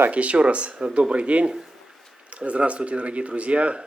Так, еще раз добрый день. Здравствуйте, дорогие друзья,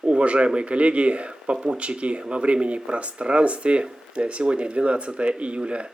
уважаемые коллеги, попутчики во времени и пространстве. Сегодня 12 июля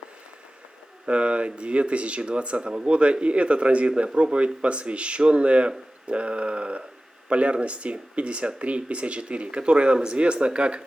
2020 э, года, и это транзитная проповедь, посвященная э, полярности 53-54, которая нам известна как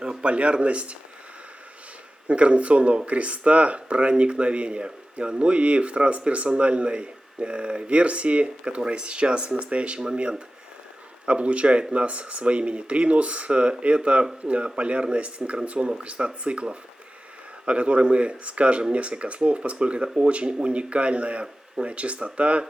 э, полярность инкарнационного креста проникновения. Ну и в трансперсональной версии, которая сейчас в настоящий момент облучает нас своими нейтринус, э, это э, полярность инкарнационного креста циклов, о которой мы скажем несколько слов, поскольку это очень уникальная частота,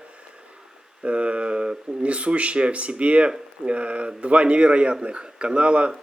несущая в себе два невероятных канала,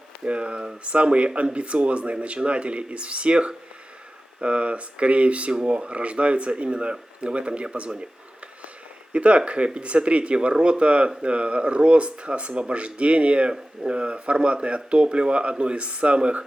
самые амбициозные начинатели из всех, скорее всего, рождаются именно в этом диапазоне. Итак, 53 ворота, э, рост, освобождение, э, форматное топливо, одно из самых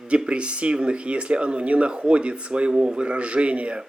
депрессивных, если оно не находит своего выражения,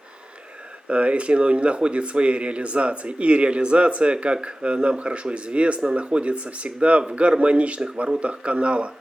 э, если оно не находит своей реализации. И реализация, как нам хорошо известно, находится всегда в гармоничных воротах канала.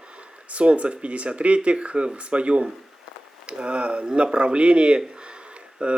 Солнце в 53-х в своем направлении – Э,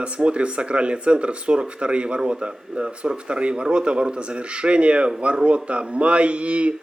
смотрит в сакральный центр в 42-е ворота. Э, в 42-е ворота, ворота завершения, ворота Майи.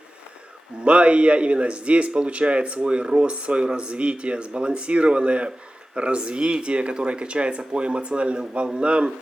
Майя именно здесь получает свой рост, свое развитие, сбалансированное развитие, которое качается по эмоциональным волнам.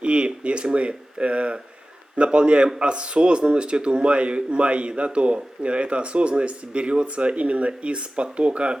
И если мы э, наполняем осознанностью эту майю, майи, да, то э, эта осознанность берется именно из потока Э,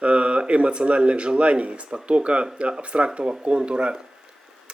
эмоциональных желаний, из потока э, абстрактного контура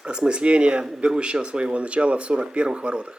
осмысления, берущего своего начала в 41-х воротах.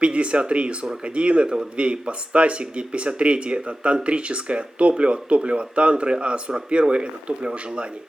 53 и 41 это вот две ипостаси, где 53 это тантрическое топливо, топливо тантры, а 41 это топливо желаний.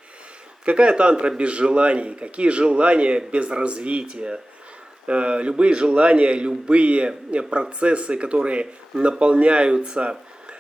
Какая тантра без желаний? Какие желания без развития? Э, любые желания, любые процессы, которые наполняются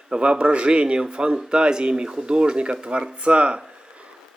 воображением, фантазиями художника, творца,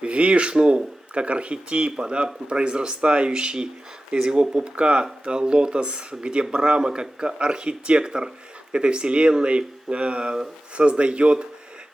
Вишну, как архетипа, да, произрастающий из его пупка лотос, где Брама, как архитектор этой вселенной, э, создает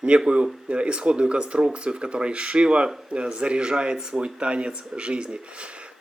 некую э, исходную конструкцию, в которой Шива э, заряжает свой танец жизни.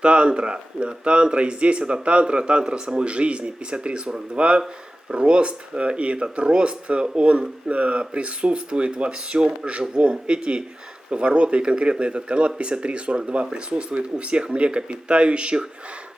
Тантра. Тантра, и здесь это тантра, тантра самой жизни, 53.42 рост, э, и этот рост, э, он э, присутствует во всем живом. Эти ворота и конкретно этот канал 5342 присутствует у всех млекопитающих.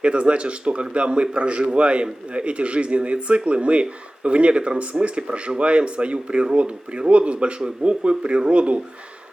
Это значит, что когда мы проживаем эти жизненные циклы, мы в некотором смысле проживаем свою природу. Природу с большой буквы, природу,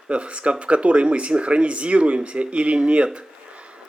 в которой мы синхронизируемся или нет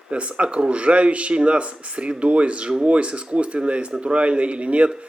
с окружающей нас средой, с живой, с искусственной, с натуральной или нет –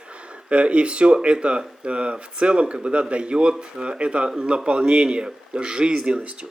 и все это э, в целом как бы, да, дает э, это наполнение жизненностью.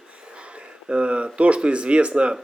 То, что известно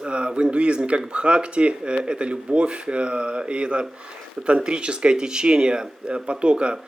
в индуизме как бхакти, это любовь, и это тантрическое течение потока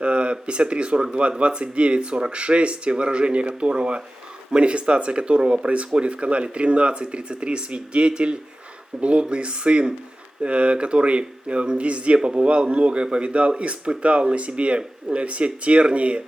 53, 42, 29, 46, выражение которого, манифестация которого происходит в канале 13, 33, свидетель, блудный сын, Э, который э, везде побывал, многое повидал, испытал на себе э, все тернии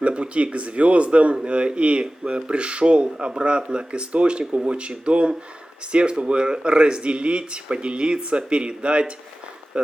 на пути к звездам и пришел обратно к источнику, в отчий дом, с тем, чтобы разделить, поделиться, передать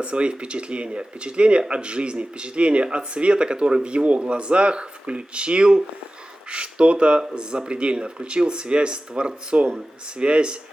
свои впечатления. Впечатления от жизни, впечатления от света, который в его глазах включил что-то запредельное, включил связь с Творцом, связь Э,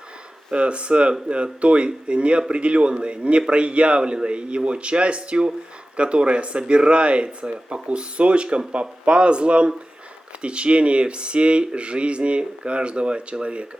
с э, той неопределенной, непроявленной его частью, которая собирается по кусочкам, по пазлам в течение всей жизни каждого человека.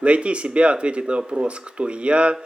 Найти себя, ответить на вопрос, кто я,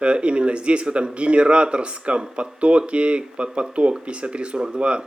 э, именно здесь, в этом генераторском потоке, поток 5342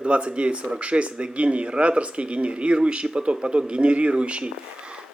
2946, это генераторский, генерирующий поток, поток генерирующий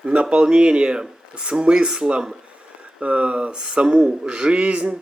наполнение смыслом э, саму жизнь.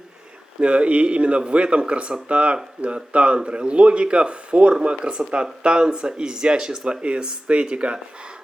Э, и именно в этом красота э, тантры. Логика, форма, красота танца, изящество и эстетика,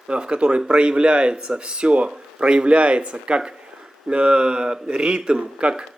э, в которой проявляется все, проявляется как ритм, как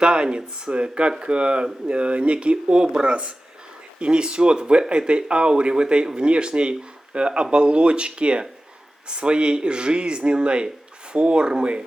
танец, как некий образ и несет в этой ауре, в этой внешней оболочке своей жизненной формы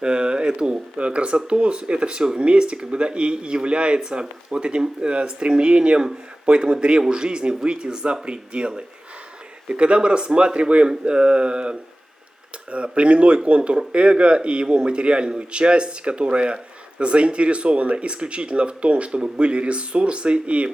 эту красоту, это все вместе как бы, да, и является вот этим стремлением по этому древу жизни выйти за пределы. И когда мы рассматриваем э, э, племенной контур эго и его материальную часть, которая заинтересована исключительно в том, чтобы были ресурсы и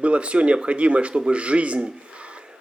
было все необходимое, чтобы жизнь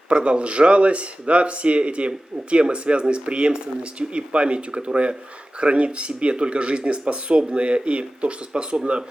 продолжалась, да, все эти темы, связанные с преемственностью и памятью, которая хранит в себе только жизнеспособное и то, что способно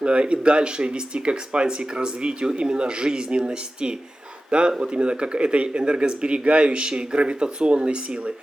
э, и дальше вести к экспансии, к развитию именно жизненности – да, вот именно как этой энергосберегающей гравитационной силы.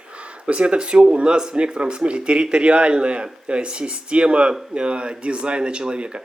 То есть это все у нас в некотором смысле территориальная э, система э, дизайна человека.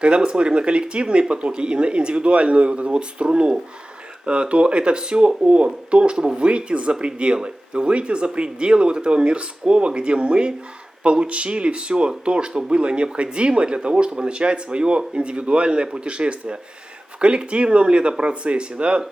Когда мы смотрим на коллективные потоки и на индивидуальную вот эту вот струну, то это все о том, чтобы выйти за пределы. Выйти за пределы вот этого мирского, где мы получили все то, что было необходимо для того, чтобы начать свое индивидуальное путешествие. В коллективном ли это процессе, да,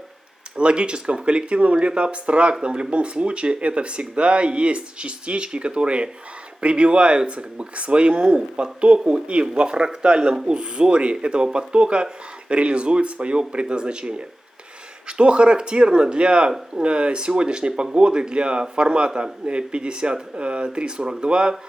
логическом, в коллективном или это абстрактном, в любом случае это всегда есть частички, которые прибиваются как бы к своему потоку и во фрактальном узоре этого потока реализуют свое предназначение. Что характерно для э, сегодняшней погоды, для формата 5342,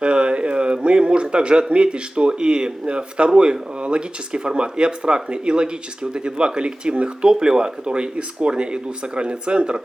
Э, э, мы можем также отметить, что и второй логический формат, и абстрактный, и логический, вот эти два коллективных топлива, которые из корня идут в сакральный центр,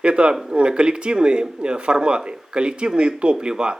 это коллективные форматы, коллективные топлива.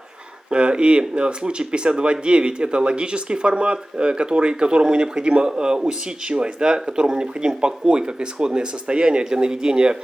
И в случае 52.9 это логический формат, который, которому необходима усидчивость, да, которому необходим покой как исходное состояние для наведения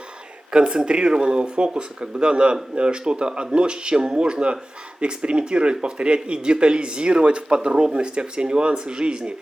концентрированного фокуса как бы, да, на что-то одно, с чем можно экспериментировать, повторять и детализировать в подробностях все нюансы жизни.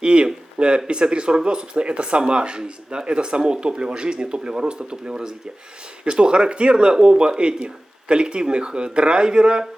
И 5342, э, собственно, это сама жизнь, да, это само топливо жизни, топливо роста, топливо развития. И что характерно, оба этих коллективных э, драйвера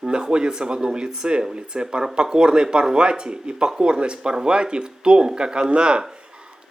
находятся в одном лице, в лице покорной Парвати. И покорность Парвати в том, как она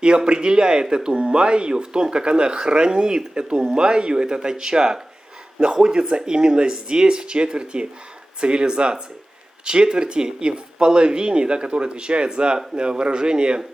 и определяет эту майю, в том, как она хранит эту майю, этот очаг – находится именно здесь, в четверти цивилизации. В четверти и в половине, да, которая отвечает за э, выражение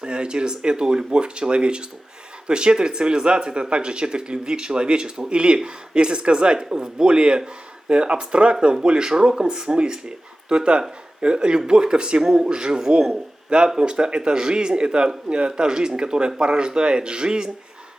э, через эту любовь к человечеству. То есть четверть цивилизации – это также четверть любви к человечеству. Или, если сказать в более абстрактном, в более широком смысле, то это любовь ко всему живому. Да, потому что эта жизнь, это та жизнь, которая порождает жизнь,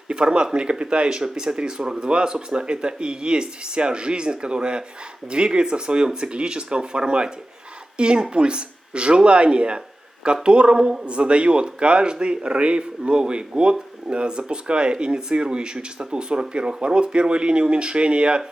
и формат млекопитающего 5342, собственно, это и есть вся жизнь, которая двигается в своем циклическом формате. Импульс желания, которому задает каждый рейв Новый год, э, запуская инициирующую частоту 41 ворот в первой линии уменьшения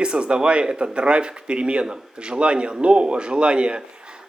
и создавая этот драйв к переменам. Желание нового, желание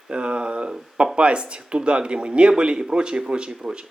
э, попасть туда, где мы не были и прочее, и прочее, и прочее.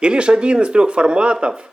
И лишь один из трех форматов –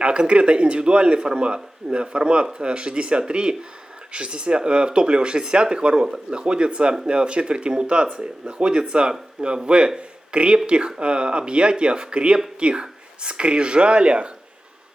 а конкретно индивидуальный формат, э, формат 63, 60, топливо 60-х ворота, находится э, в четверти мутации, находится э, в крепких объятиях, в крепких скрижалях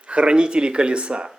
хранителей колеса.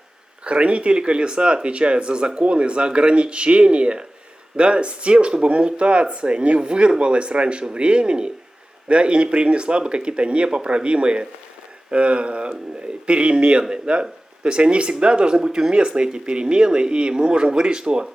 Хранители колеса отвечают за законы, за ограничения, да, с тем, чтобы мутация не вырвалась раньше времени да, и не привнесла бы какие-то непоправимые Э, перемены. Да? То есть они всегда должны быть уместны, эти перемены, и мы можем говорить, что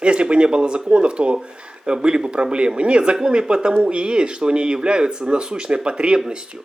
если бы не было законов, то э, были бы проблемы. Нет, законы потому и есть, что они являются насущной потребностью.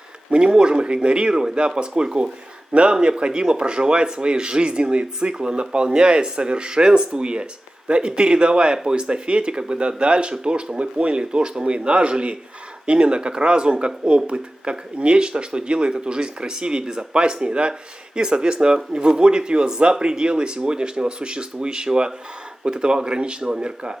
Мы не можем их игнорировать, да, поскольку нам необходимо проживать свои жизненные циклы, наполняясь, совершенствуясь, да, и передавая по эстафете как бы, да, дальше то, что мы поняли, то, что мы нажили, именно как разум, как опыт, как нечто, что делает эту жизнь красивее, безопаснее, да, и, соответственно, выводит ее за пределы сегодняшнего существующего вот этого ограниченного мирка.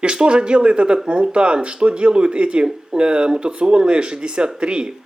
И что же делает этот мутант, что делают эти э, мутационные 63?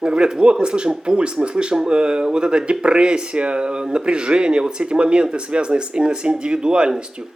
Говорят, вот мы слышим пульс, мы слышим э, вот эта депрессия, э, напряжение, вот все эти моменты, связанные с, именно с индивидуальностью.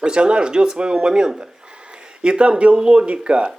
То есть она ждет своего момента. И там, где логика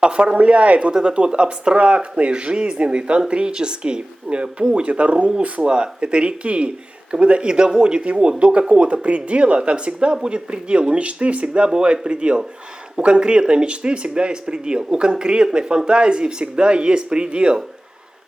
оформляет вот этот вот абстрактный, жизненный, тантрический э, путь, это русло, это реки, как бы, да, и доводит его до какого-то предела, там всегда будет предел, у мечты всегда бывает предел. У конкретной мечты всегда есть предел, у конкретной фантазии всегда есть предел.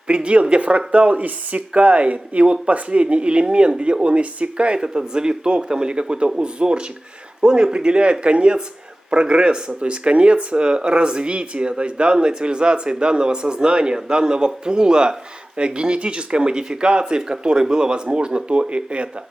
Предел, где фрактал иссякает, и вот последний элемент, где он иссякает, этот завиток там, или какой-то узорчик, он и определяет конец прогресса, то есть конец э, развития то есть данной цивилизации, данного сознания, данного пула э, генетической модификации, в которой было возможно то и это.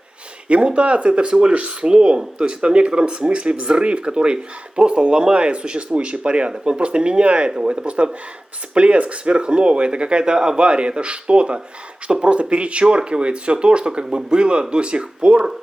И мутация это всего лишь слом, то есть это в некотором смысле взрыв, который просто ломает существующий порядок, он просто меняет его, это просто всплеск сверхновой, это какая-то авария, это что-то, что просто перечеркивает все то, что как бы было до сих пор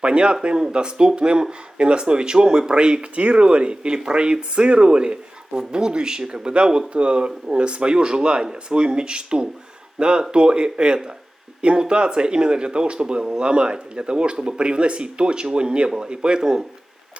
понятным, доступным, и на основе чего мы проектировали или проецировали в будущее как бы, да, вот, э, свое желание, свою мечту, да, то и это. И мутация именно для того, чтобы ломать, для того, чтобы привносить то, чего не было. И поэтому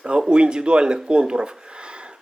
э, у индивидуальных контуров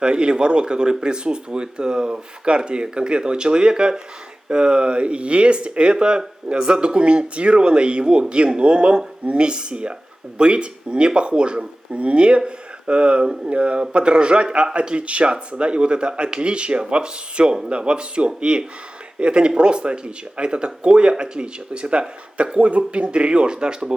э, или ворот, которые присутствуют э, в карте конкретного человека, э, есть это задокументированная его геномом миссия – быть не похожим, не подражать, а отличаться. Да? И вот это отличие во всем, да, во всем. И это не просто отличие, а это такое отличие. То есть это такой выпендреж, да, чтобы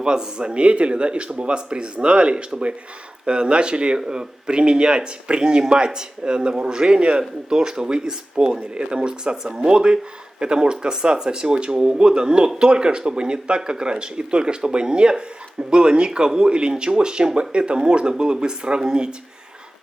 вас заметили, да, и чтобы вас признали, и чтобы э, начали э, применять, принимать э, на вооружение то, что вы исполнили. Это может касаться моды, это может касаться всего чего угодно, но только чтобы не так, как раньше. И только чтобы не было никого или ничего, с чем бы это можно было бы сравнить.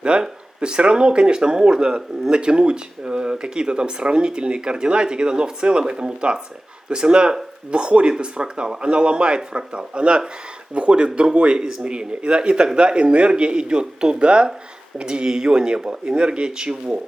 Да? То есть все равно, конечно, можно натянуть э, какие-то там сравнительные координатики, но в целом это мутация. То есть она выходит из фрактала, она ломает фрактал, она выходит в другое измерение. И, и тогда энергия идет туда, где ее не было. Энергия чего?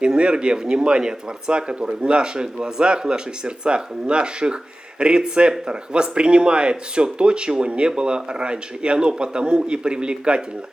энергия внимания Творца, который в наших глазах, в наших сердцах, в наших рецепторах воспринимает все то, чего не было раньше. И оно потому и привлекательно.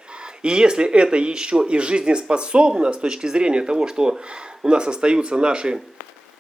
И если это еще и жизнеспособно с точки зрения того, что у нас остаются наши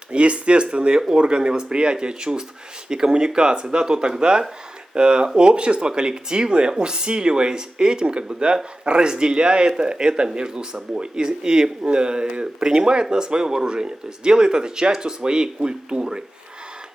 естественные органы восприятия чувств и коммуникации, да, то тогда Э, общество коллективное, усиливаясь этим, как бы, да, разделяет это между собой и, и э, принимает на свое вооружение, то есть делает это частью своей культуры.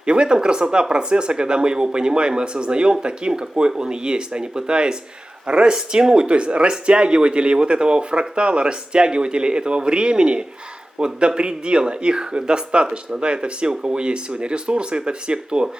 И в этом красота процесса, когда мы его понимаем и осознаем таким, какой он есть, а не пытаясь растянуть, то есть растягиватели вот этого фрактала, растягиватели этого времени вот до предела, их достаточно, да, это все, у кого есть сегодня ресурсы, это все, кто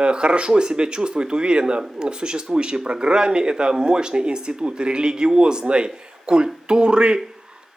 Э, хорошо себя чувствует уверенно в существующей программе. Это мощный институт религиозной культуры.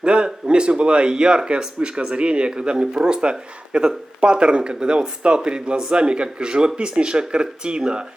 Да? У меня сегодня была яркая вспышка зрения, когда мне просто этот паттерн как бы, да, вот стал перед глазами, как живописнейшая картина,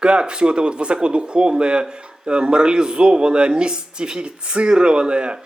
как все это вот высокодуховное, э, морализованное, мистифицированное,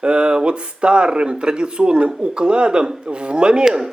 э, вот старым традиционным укладом в момент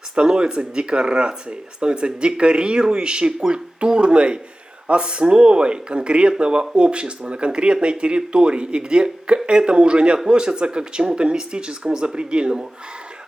становится декорацией, становится декорирующей культурной основой конкретного общества на конкретной территории, и где к этому уже не относятся как к чему-то мистическому, запредельному,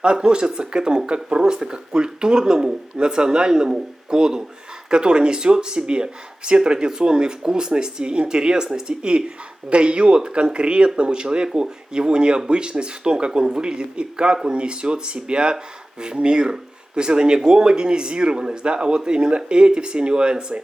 а относятся к этому как просто как к культурному национальному коду, который несет в себе все традиционные вкусности, интересности и дает конкретному человеку его необычность в том, как он выглядит и как он несет себя в мир. То есть это не гомогенизированность, да, а вот именно эти все нюансы,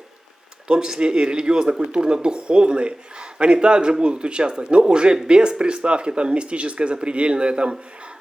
в том числе и религиозно-культурно-духовные, они также будут участвовать, но уже без приставки там мистическое, запредельное, там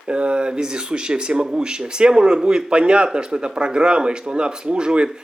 э, вездесущее, всемогущее. Всем уже будет понятно, что это программа и что она обслуживает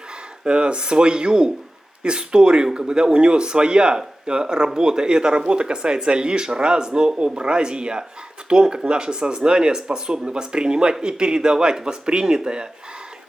э, свою историю, как бы, да, у нее своя э, работа, и эта работа касается лишь разнообразия в том, как наше сознание способно воспринимать и передавать воспринятое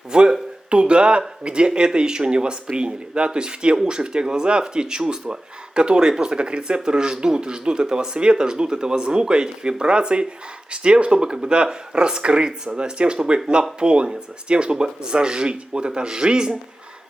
в туда, где это еще не восприняли. Да? То есть в те уши, в те глаза, в те чувства, которые просто как рецепторы ждут, ждут этого света, ждут этого звука, этих вибраций, с тем, чтобы как бы, да, раскрыться, да, с тем, чтобы наполниться, с тем, чтобы зажить. Вот эта жизнь,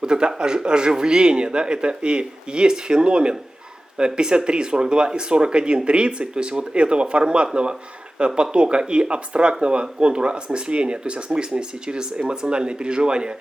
вот это оживление, да, это и есть феномен 53, 42 и 41, 30, то есть вот этого форматного э, потока и абстрактного контура осмысления, то есть осмысленности через эмоциональные переживания,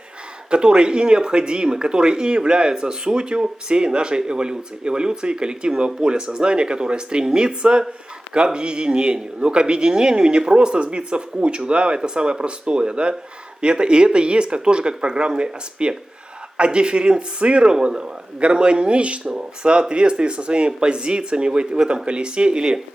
которые и необходимы, которые и являются сутью всей нашей эволюции. Эволюции коллективного поля сознания, которое стремится к объединению. Но к объединению не просто сбиться в кучу, да, это самое простое, да, и это, и это есть как, тоже как программный аспект – а дифференцированного, гармоничного в соответствии со своими позициями в этом колесе или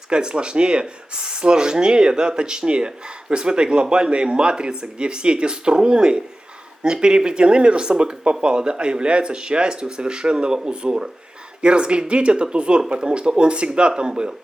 сказать сложнее, сложнее, да, точнее. То есть в этой глобальной матрице, где все эти струны не переплетены между собой как попало, да, а являются частью совершенного узора. И разглядеть этот узор, потому что он всегда там был.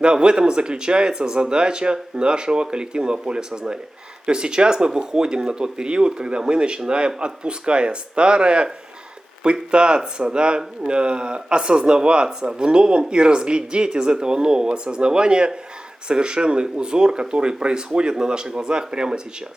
Да, в этом и заключается задача нашего коллективного поля сознания. То есть сейчас мы выходим на тот период, когда мы начинаем, отпуская старое, пытаться да, э, осознаваться в новом и разглядеть из этого нового осознавания совершенный узор, который происходит на наших глазах прямо сейчас.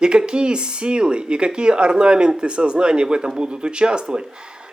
И какие силы и какие орнаменты сознания в этом будут участвовать,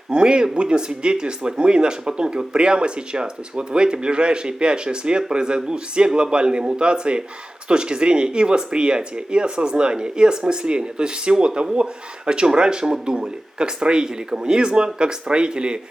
мы будем свидетельствовать, мы и наши потомки вот прямо сейчас, то есть вот в эти ближайшие 5-6 лет произойдут все глобальные мутации с точки зрения и восприятия, и осознания, и осмысления, то есть всего того, о чем раньше мы думали, как строители коммунизма, как строители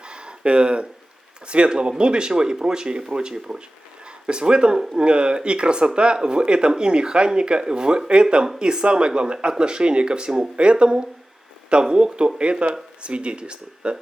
э, светлого будущего и прочее, и прочее, и прочее. То есть в этом э, и красота, в этом и механика, в этом и самое главное отношение ко всему этому того, кто это свидетельствует. Да?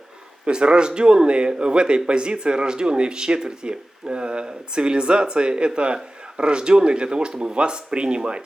То есть рожденные в этой позиции, рожденные в четверти э, цивилизации, это рожденные для того, чтобы воспринимать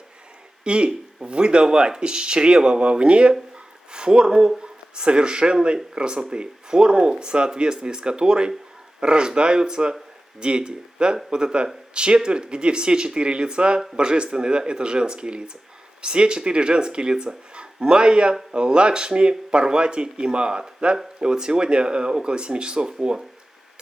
и выдавать из чрева вовне форму совершенной красоты, форму, в соответствии с которой рождаются дети. Да? Вот это четверть, где все четыре лица божественные, да, это женские лица. Все четыре женские лица. Майя, Лакшми, Парвати и Маат. Да? И вот сегодня э, около 7 часов по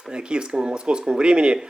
э, киевскому и московскому времени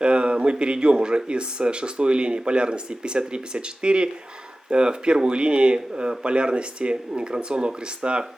э, мы перейдем уже из шестой линии полярности 53-54 в первую линию полярности инкарнационного креста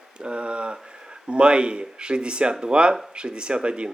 Майи 62-61.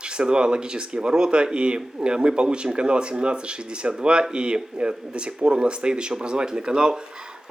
62 логические ворота, и мы получим канал 1762, и до сих пор у нас стоит еще образовательный канал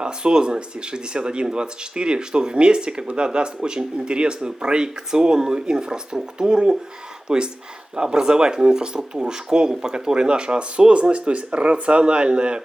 осознанности 61-24, что вместе как бы, да, даст очень интересную проекционную инфраструктуру, то есть образовательную инфраструктуру, школу, по которой наша осознанность, то есть рациональное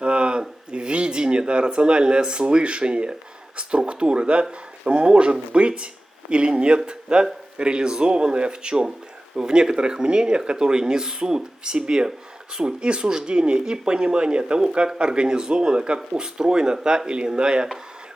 э, видение, да, рациональное слышание структуры, да, может быть или нет да, реализованная в чем? В некоторых мнениях, которые несут в себе суть и суждения, и понимание того, как организована, как устроена та или иная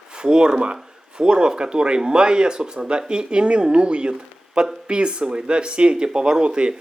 форма. Форма, в которой майя, собственно, да, и именует, подписывает да, все эти повороты,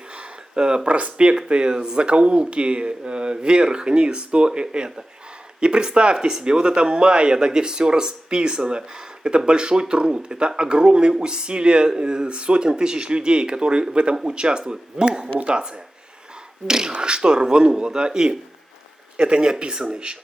э, проспекты, закоулки, э, вверх, низ, то и это. И представьте себе, вот эта майя, да, где все расписано, это большой труд, это огромные усилия э, сотен тысяч людей, которые в этом участвуют. Бух, мутация что рвануло, да, и это не описано еще.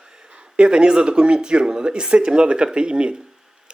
Это не задокументировано, да, и с этим надо как-то иметь.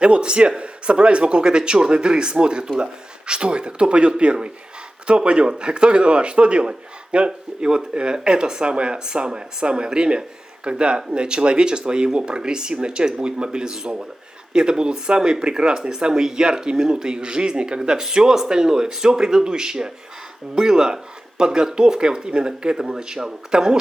И вот все собрались вокруг этой черной дыры, смотрят туда. Что это? Кто пойдет первый? Кто пойдет? Кто виноват? Что делать? И вот э, это самое-самое самое время, когда э, человечество и его прогрессивная часть будет мобилизована. И это будут самые прекрасные, самые яркие минуты их жизни, когда все остальное, все предыдущее было подготовкой вот именно к этому началу, к тому,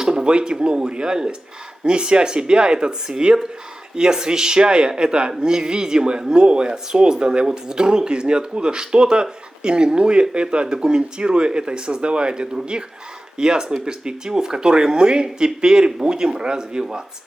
чтобы войти в новую реальность, неся себя этот свет и освещая это невидимое, новое, созданное вот вдруг из ниоткуда что-то, именуя это, документируя это и создавая для других ясную перспективу, в которой мы теперь будем развиваться.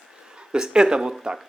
То есть это вот так.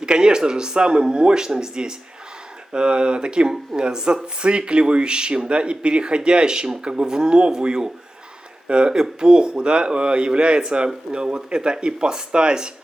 И, конечно же, самым мощным здесь э, таким э, зацикливающим да, и переходящим как бы в новую Э, эпоху да, является вот эта ипостась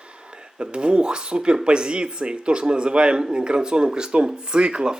двух суперпозиций, то, что мы называем инкарнационным крестом циклов.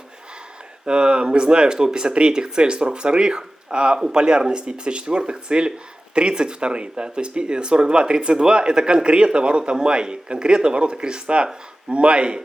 Мы знаем, что у 53-х цель 42-х, а у полярности 54-х цель 32-е. Да? То есть 42-32 это конкретно ворота Майи, конкретно ворота креста Майи,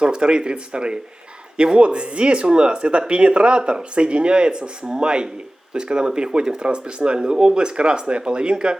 42-е и 32-е. И вот здесь у нас этот пенетратор соединяется с Майей. То есть, когда мы переходим в трансперсональную область, красная половинка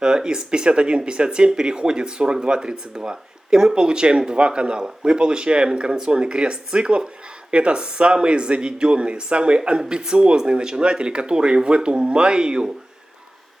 э, из 51-57 переходит в 42-32. И мы получаем два канала. Мы получаем инкарнационный крест циклов. Это самые заведенные, самые амбициозные начинатели, которые в эту майю,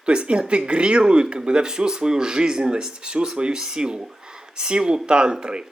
то есть интегрируют как бы, да, всю свою жизненность, всю свою силу, силу тантры.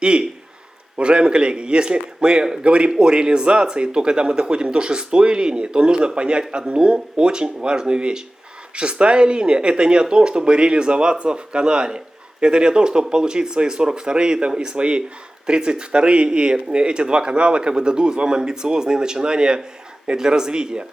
И, уважаемые коллеги, если мы говорим о реализации, то когда мы доходим до шестой линии, то нужно понять одну очень важную вещь. Шестая линия – это не о том, чтобы реализоваться в канале – это не о том, чтобы получить свои 42-е там, и свои 32-е, и эти два канала как бы дадут вам амбициозные начинания для развития.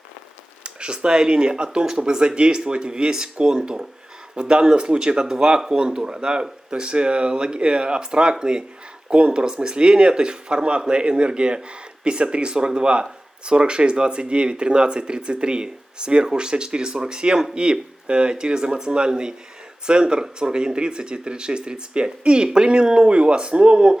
Шестая линия о том, чтобы задействовать весь контур. В данном случае это два контура, да? то есть э, э, абстрактный контур осмысления, то есть форматная энергия 53-42, 46-29, 13-33, сверху 64-47 и э, через эмоциональный центр 41.30 и 36.35. И племенную основу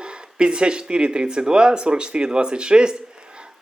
54.32, 44.26,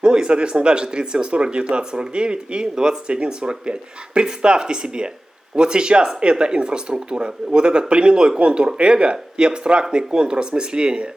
ну и, соответственно, дальше 37.40, 19.49 и 21.45. Представьте себе, вот сейчас эта инфраструктура, вот этот племенной контур эго и абстрактный контур осмысления,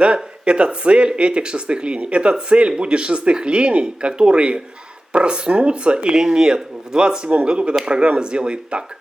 да, это цель этих шестых линий. Эта цель будет шестых линий, которые проснутся или нет в 27 году, когда программа сделает так.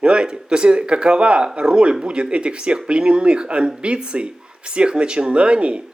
Понимаете? То есть э, какова роль будет этих всех племенных амбиций, всех начинаний.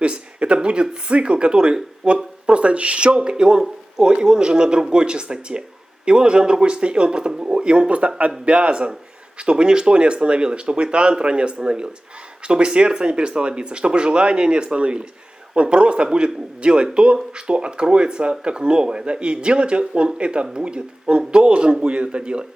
То есть это будет цикл, который вот просто щелк, и он, и он уже на другой частоте. И он уже на другой частоте, и он просто, и он просто обязан, чтобы ничто не остановилось, чтобы и тантра не остановилась, чтобы сердце не перестало биться, чтобы желания не остановились. Он просто будет делать то, что откроется как новое. Да? И делать он это будет. Он должен будет это делать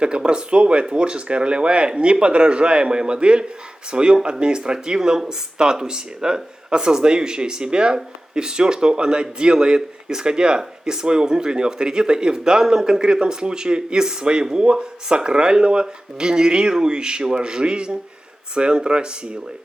как образцовая творческая ролевая неподражаемая модель в своем административном статусе, да, осознающая себя и все, что она делает, исходя из своего внутреннего авторитета и в данном конкретном случае из своего сакрального, генерирующего жизнь центра силы.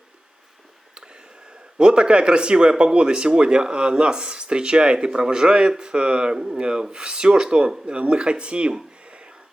Вот такая красивая погода сегодня а, нас встречает и провожает. Э, э, все, что мы хотим –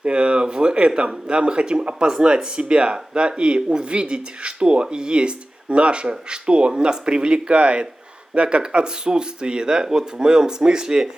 в этом, да, мы хотим опознать себя, да, и увидеть, что есть наше, что нас привлекает, да, как отсутствие, да, вот в моем смысле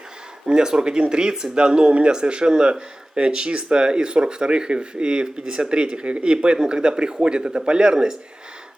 у меня 41-30, да, но у меня совершенно э, чисто и в 42-х, и в 53-х, и поэтому, когда приходит эта полярность,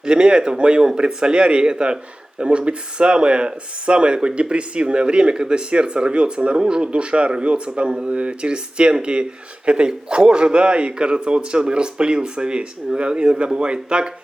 для меня это в моем предсолярии, это может быть самое, самое такое депрессивное время, когда сердце рвется наружу, душа рвется там э, через стенки этой кожи, да, и кажется, вот сейчас бы распылился весь. Иногда, иногда бывает так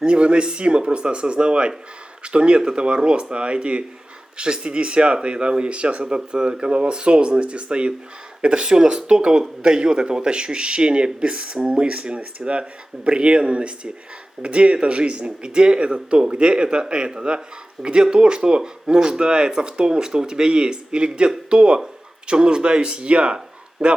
невыносимо просто осознавать, что нет этого роста, а эти 60-е, там, и сейчас этот э, канал осознанности стоит, это все настолько вот дает это вот ощущение бессмысленности, да, бренности, где эта жизнь, где это то, где это это, да? где то, что нуждается в том, что у тебя есть, или где то, в чем нуждаюсь я. Да,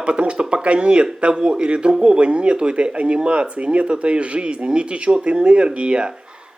потому что пока нет того или другого, нету этой анимации, нет этой жизни, не течет энергия.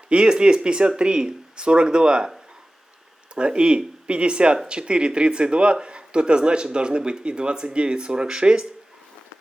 И если есть 53, 42 и 54, 32, то это значит должны быть и 29, 46,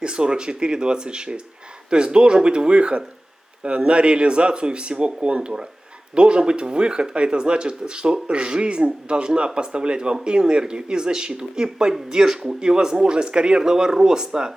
и 44, 26. То есть должен быть выход – Э, на реализацию всего контура. Должен быть выход, а это значит, что жизнь должна поставлять вам и энергию, и защиту, и поддержку, и возможность карьерного роста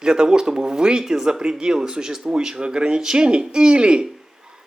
для того, чтобы выйти за пределы существующих ограничений или,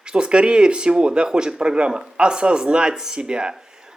что скорее всего да, хочет программа, осознать себя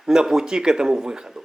на пути к этому выходу.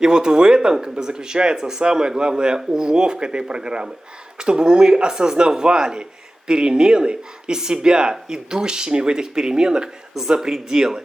И вот в этом как бы, заключается самая главная уловка этой программы, чтобы мы осознавали – перемены и себя, идущими в этих переменах за пределы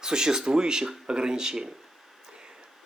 существующих ограничений.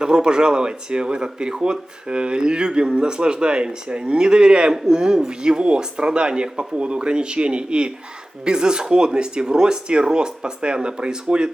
Добро пожаловать в этот переход. Любим, наслаждаемся, не доверяем уму в его страданиях по поводу ограничений и безысходности в росте. Рост постоянно происходит.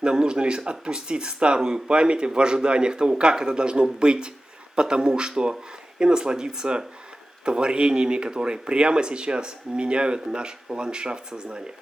Нам нужно лишь отпустить старую память в ожиданиях того, как это должно быть, потому что, и насладиться творениями, которые прямо сейчас меняют наш ландшафт сознания.